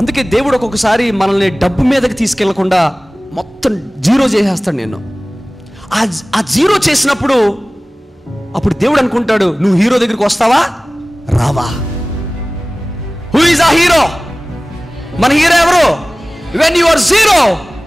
అందుకే దేవుడు ఒక్కొక్కసారి మనల్ని డబ్బు మీదకి తీసుకెళ్ళకుండా మొత్తం జీరో చేసేస్తాడు నేను ఆ ఆ జీరో చేసినప్పుడు అప్పుడు దేవుడు అనుకుంటాడు నువ్వు హీరో దగ్గరికి వస్తావా? రావా. హూ ఈజ్ ఆ హీరో మన హీరో ఎవరు? When you are zero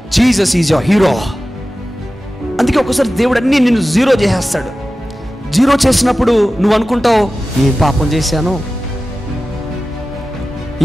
Jesus is your hero అందుకే ఒకసారి దేవుడు అన్ని నిన్ను జీరో చేసేస్తాడు. జీరో చేసినప్పుడు నువ్వు అనుకుంటావు ఏం పాపం చేశాను?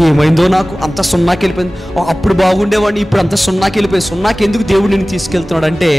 ఏమైందో నాకు అంత సున్నాకి వెళ్ళిపోయింది. అప్పుడు బాగుండేవాడిని ఇప్పుడు అంత సున్నాకి వెళ్ళిపోయి సున్నాకి ఎందుకు దేవుడు నిన్ను తీసుకెళ్తున్నాడు అంటే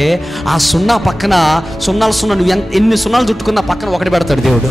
ఆ సున్నా పక్కన సున్నాలు సున్నా నువ్వు ఎన్ని సున్నాలు చుట్టుకున్నా పక్కన ఒకటి పెడతాడు దేవుడు.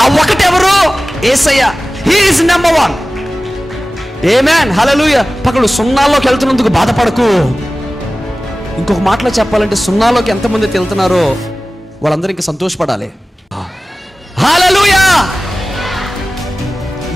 ఆ ఒకటెవరు Yesayya. He is number one a man hallelujah పక్కడు సున్నాల్లోకి వెళ్తున్నందుకు బాధపడకు. ఇంకొక మాటలో చెప్పాలంటే సున్నాలోకి ఎంతమంది వెళ్తున్నారో వాళ్ళందరూ ఇంకా సంతోషపడాలి. హల్లెలూయా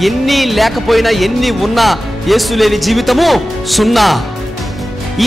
ఎన్ని లేకపోయినా ఎన్ని ఉన్నా యేసు లేని జీవితము సున్నా.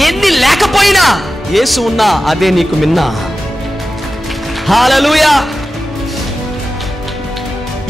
ఎన్ని లేకపోయినా యేసు ఉన్నా అదే నీకు మిన్నా. హాలలుయా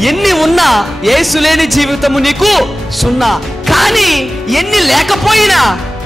ఎన్ని ఉన్నా యేసు లేని జీవితము నీకు సున్నా. కానీ ఎన్ని లేకపోయినా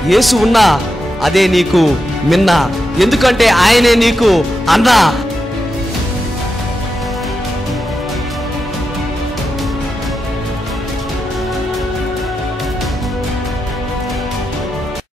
యేసు ఉన్నా అదే నీకు మిన్నా. ఎందుకంటే ఆయనే నీకు అన్నా.